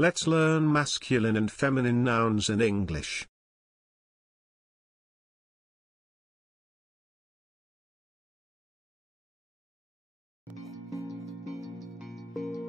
Let's learn masculine and feminine nouns in English.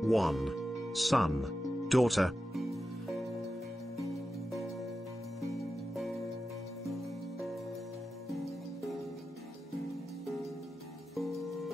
One. Son, daughter.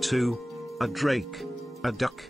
Two. A drake, a duck.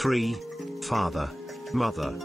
Three. Father, mother.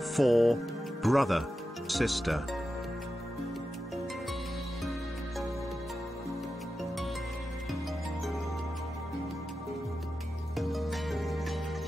Four. Brother, sister.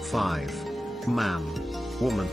Five. Man, woman.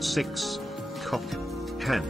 Six. Cock, hen.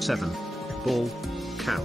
Seven. Bull, cow.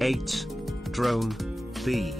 Eight. Drone, bee.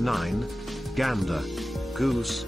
Nine. Gander, goose.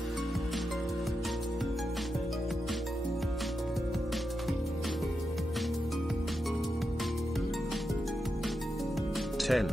Ten.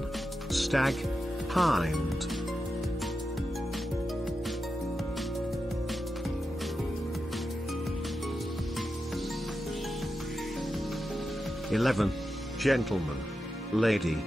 Stag, hind. Eleven. Gentleman, lady.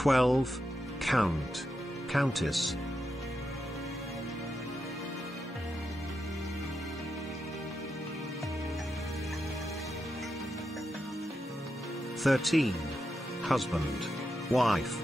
Twelve. Count, countess. Thirteen. Husband, wife.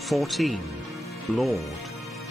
Fourteen. Lord,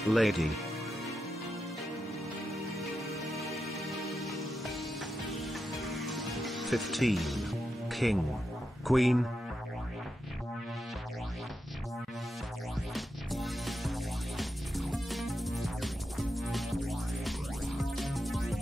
lady. Fifteen. King, queen.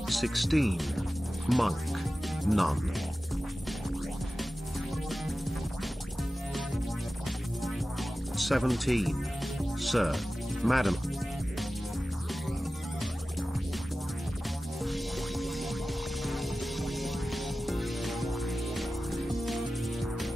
Sixteen. Monk, nun. Seventeen. Sir, madam.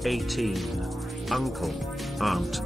Eighteen. Uncle, aunt.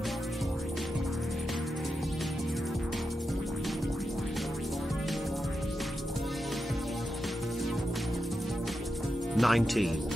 Nineteen.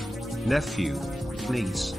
Nephew, niece.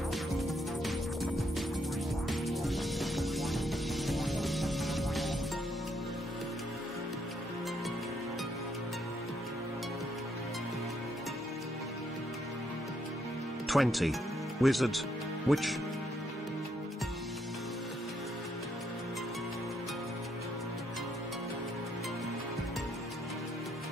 Twenty. Wizard, witch.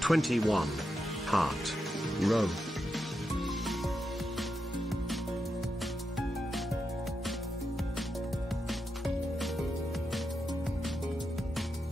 Twenty-one. Hart, roe.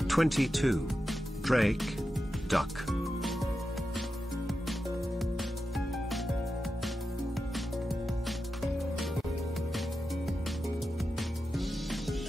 Twenty-two. Drake, duck.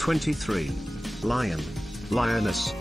Twenty-three. Lion, lioness.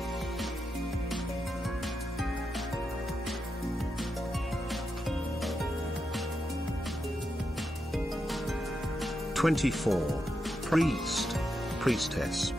Twenty-four. Priest, priestess.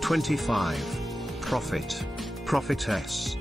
Twenty-five. Prophet, prophetess.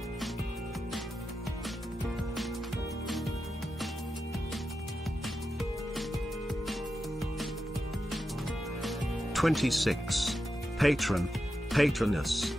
Twenty-six. Patron, patroness.